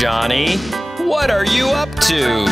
Johnny. What are you up to?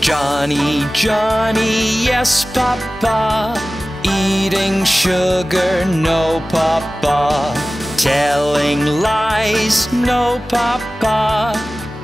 Johnny, Johnny, yes, Papa. Eating sugar, no, Papa. Telling lies, no, Papa.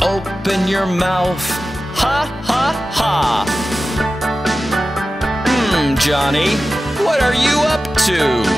Open your mouth, ha, ha, ha. Hmm, Johnny, what are you up to?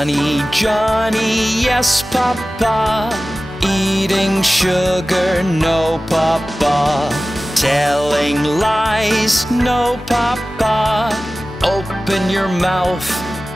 Johnny, Johnny, yes, Papa. Eating sugar, no, Papa. Telling lies, no, Papa. Open your mouth,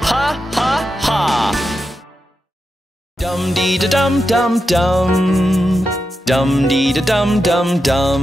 ha, ha, ha. Dum dee da dum dum dum. Dum dee da dum dum dum.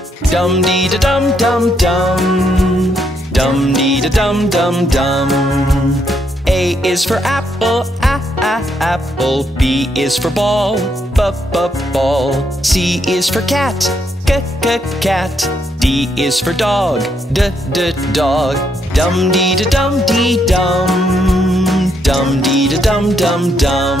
Dum dee da dum dum dum. Dum dee da dum dum dum. A is for apple, a a apple. B is for ball, b b ball. C is for cat, c c cat. D is for dog, d d dog. Dum dee da dum dee dum. Dum dee da dum dum dum.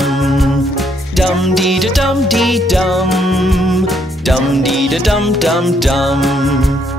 Dum dee da dum dee dum. Dum dee da dum dum dum.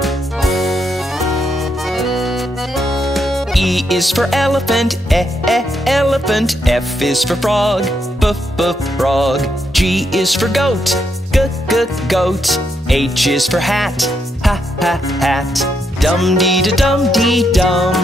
E is for elephant, e e elephant. F is for frog, b b frog. G is for goat, g g goat. H is for hat, ha ha hat. Dum dee da dum dee dum.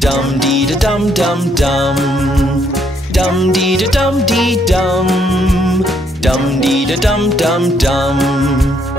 Dum dee da dum dum dum. Dum dee da dum dee dum. Dum dee da dum dum dum.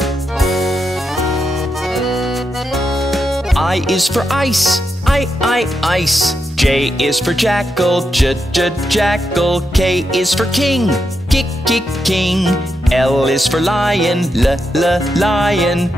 I is for ice, I, I, ice. J is for jackal, j, j, jackal. K is for king, kick, kick, king. L is for lion, l, l, lion.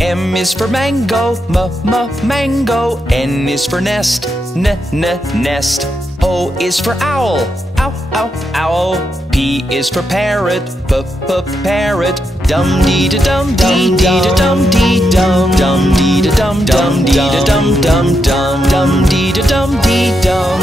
M is for mango, m, m, mango. N is for nest, n, n, nest. O is for owl, ow, ow, owl. P is for parrot, p, p, parrot. Dum dee da dum dee dee da dum dee dum dum dee da dum dum dee da dum dum dum dum dee da dum dee dum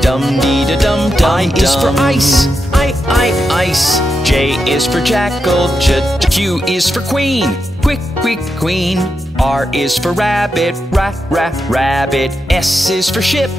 dum dee da dum dum. I is for ice, I, I, ice. J is for jackal, j, j. Q is for queen, quick, quick, queen. R is for rabbit, rat, rat, rabbit. S is for ship,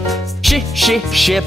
sh, sh, ship.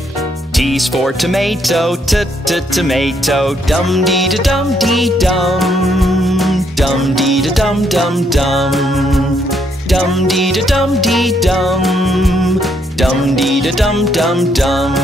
T's for tomato, t, t, tomato. Dum dee da dum dee dum. Dum dee da dum dum dum. Dum dee da dum dee dum. Dum dee da dum dum dum.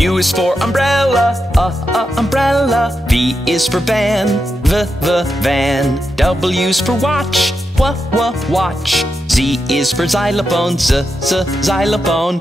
U is for umbrella, uh, uh, umbrella. V is for van, v, v, van. W's for watch, w, w, watch. Z is for xylophone, z, z, xylophone.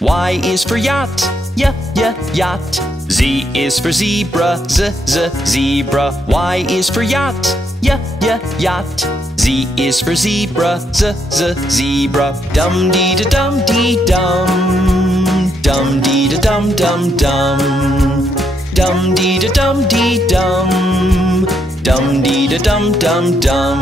Y is for yacht, y, y, yacht. Z is for zebra, z, z, zebra. Y is for yacht, y, y, yacht. Z is for zebra, z, z, zebra. Dum dee da dum dee dum. Dum dee da dum dum dum. Dum dee da dum dee dum. Dum dee da dum dum dum.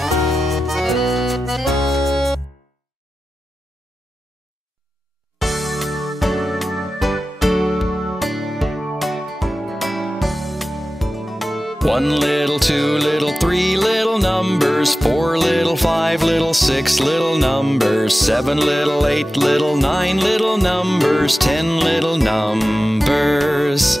One little, two little, three little numbers, four little, five little, six little numbers, seven little, eight little, nine little numbers, ten little numbers.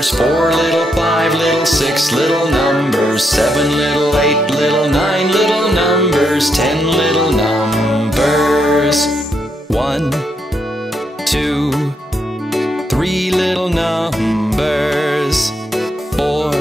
Numbers, four little, five little, six little numbers, seven little, eight little, nine little numbers, ten little numbers. One, two, three little numbers, four,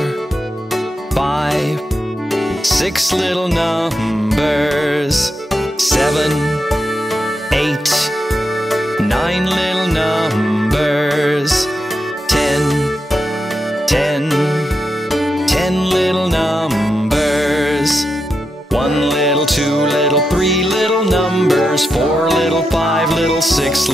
five, six little numbers,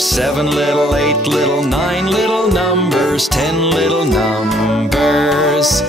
numbers, seven little, eight little, nine little numbers, ten little numbers.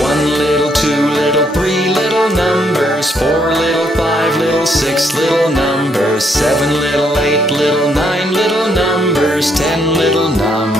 One little, two little, three little numbers, four little, five little, six little numbers, seven little, eight little, nine little numbers, ten little numbers.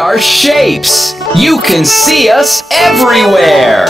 Are shapes! You can see us everywhere!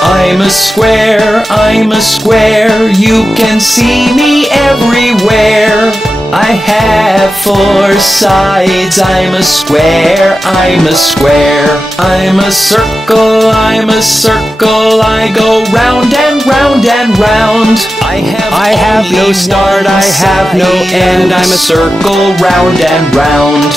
I'm a square, I'm a square, you can see me everywhere. I have four sides, I'm a square, I'm a square. I'm a circle, I'm a circle, I go round and round and round. I have I have no start, I have no end, I'm a circle round and round.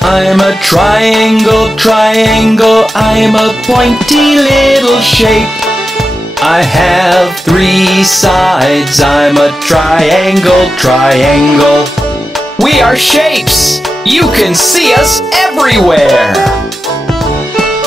I'm a triangle, triangle, I'm a pointy little shape. I have three sides, I'm a triangle, triangle. We are shapes! You can see us everywhere!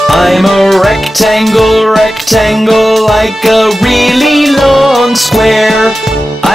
I'm a rectangle, rectangle, like a really long square.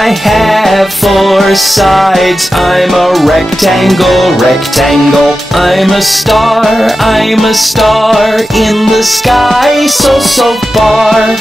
I have four sides, I'm a rectangle, rectangle. I'm a star, I'm a star in the sky, so, so far.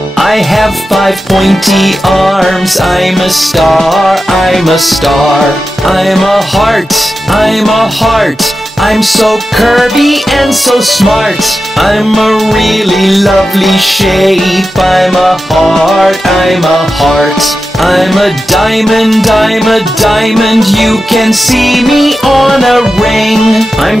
I have five pointy arms, I'm a star, I'm a star. I'm a heart, I'm a heart. I'm so curvy and so smart. I'm a really lovely shape. I'm a heart, I'm a heart. I'm a diamond, I'm a diamond. You can see me on a ring. I'm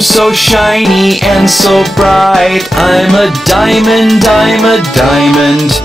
so shiny and so bright. I'm a diamond, I'm a diamond.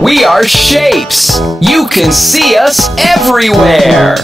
We are shapes. You can see us everywhere.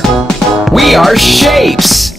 We are shapes.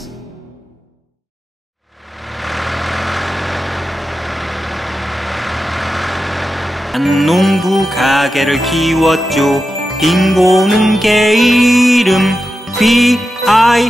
한 농부 가게를 키웠죠. 빙고는 개 이름 B-I-N-G-O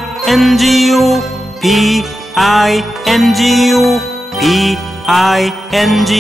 B-I-N-G-O B-I-N-G-O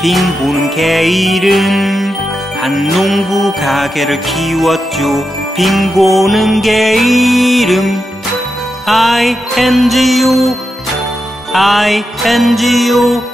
빙고는 개 이름. 한 농부 가게를 키웠죠. 빙고는 개 이름 I-N-G-O I-N-G-O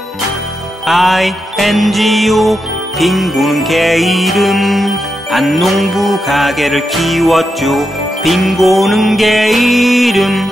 I-N-G-O 빙고는 개 이름. 안농부 가게를 키웠죠. 빙고는 개 이름.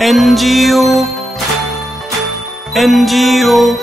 NGO NGO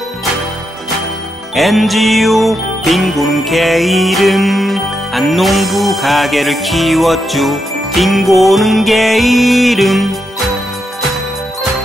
NGO 빙고는 개 이름. 안농부 가게를 키웠죠. 빙고는 개 이름.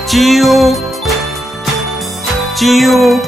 지오 지오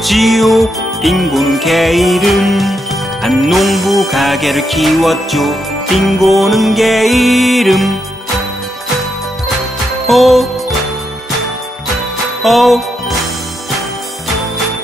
지오 빙고는 개 이름 안 농부 가게를 키웠죠. 빙고는 개 이름 오, 오,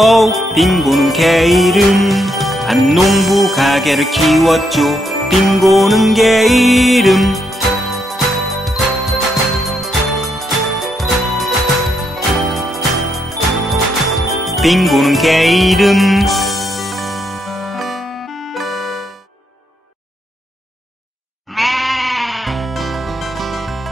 오, 빙고는 개 이름 안 농부 가게를 키웠죠. 빙고는 개 이름 빙고는 개 이름.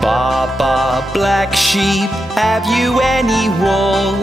Baba black sheep have you any wool?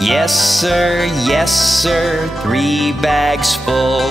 Yes sir yes sir three bags full.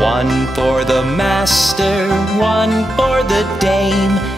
One for the master one for the dame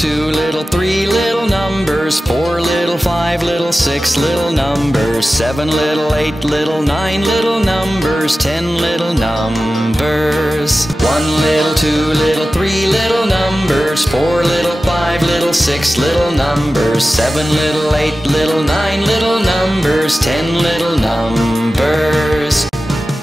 Two little, three little numbers, four little, five little, six little numbers, seven little, eight little, nine little numbers, ten little numbers. One little, two little, three little numbers, four little, five little, six little numbers, seven little, eight little, nine little numbers, ten little numbers.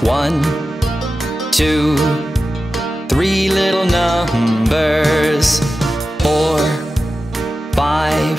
One, two, three little numbers, four, five,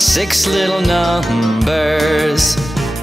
six little numbers,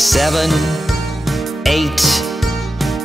seven, eight,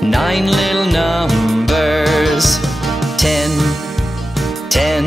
nine little numbers, ten, ten,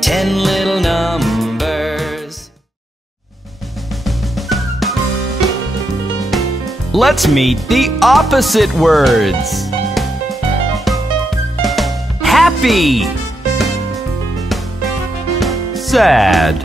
ten little numbers. Let's meet the opposite words. Happy. Sad.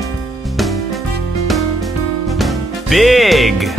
Big.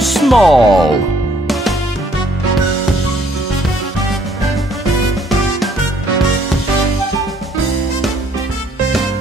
Small.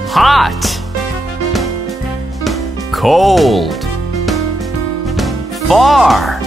Hot. Cold far,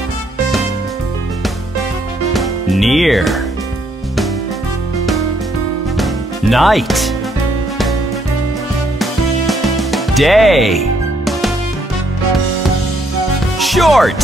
near, night, day, short,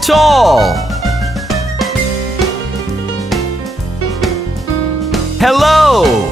tall, hello,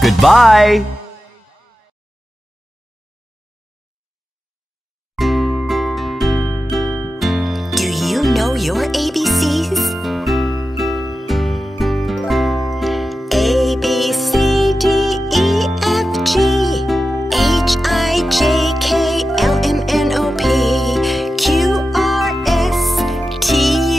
goodbye.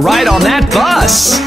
Ride on that bus.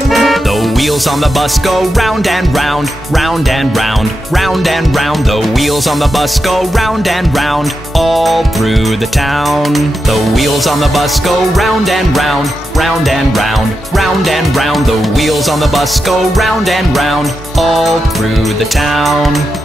The wheels on the bus go round and round, round and round, round and round. The wheels on the bus go round and round, all through the town. The wheels on the bus go round and round, round and round, round and round. The wheels on the bus go round and round, all through the town.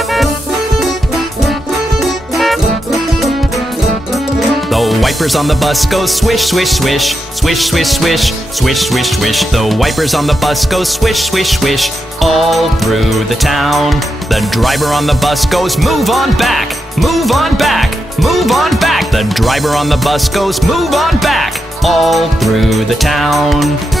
Wipers on the bus go swish, swish, swish, swish, swish, swish, swish, swish, swish. The wipers on the bus go swish, swish, swish, all through the town. The driver on the bus goes move on back, move on back, move on back. The driver on the bus goes move on back, all through the town.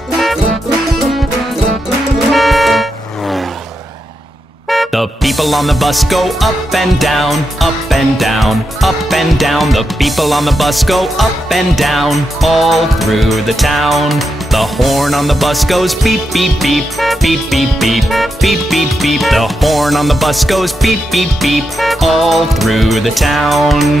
The bus go up and down, up and down, up and down. The people on the bus go up and down, all through the town. The horn on the bus goes beep, beep, beep, beep, beep, beep, beep, beep, beep. The horn on the bus goes beep, beep, beep, all through the town.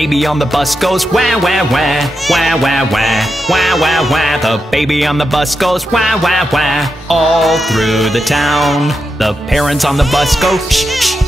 Baby on the bus goes wah wah wah, wah wah wah, wah wah wah. The baby on the bus goes wah wah wah, all through the town. The parents on the bus go shh shh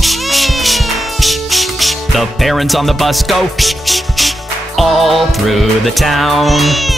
shh shh shh. The parents on the bus go shh shh shh, all through the town.